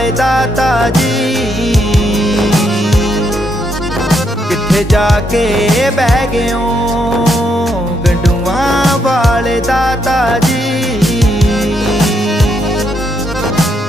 ਵਾਲੇ ਦਾਤਾ ਜੀ। ਕਿੱਥੇ ਜਾ ਕੇ ਬਹਿ ਗਏ ਹੋ ਗੰਡੂਆਂ ਵਾਲੇ ਦਾਤਾ ਜੀ।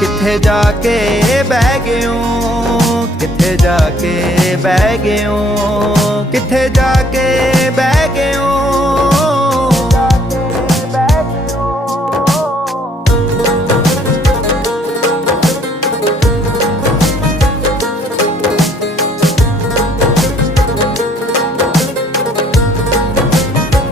ਕਿੱਥੇ ਜਾ ਕੇ ਬਹਿ ਗਏ ਹੋ ਕਿੱਥੇ ਜਾ ਕੇ ਬਹਿ ਗਏ ਹੋ ਕਿੱਥੇ ਜਾ ਕੇ ਬਹਿ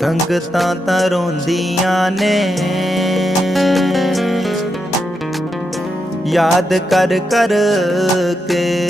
ਸੰਗਤਾਂ ਤਾਂ ਰੋਂਦੀਆਂ ਨੇ। ਯਾਦ ਕਰ ਕਰ ਕੇ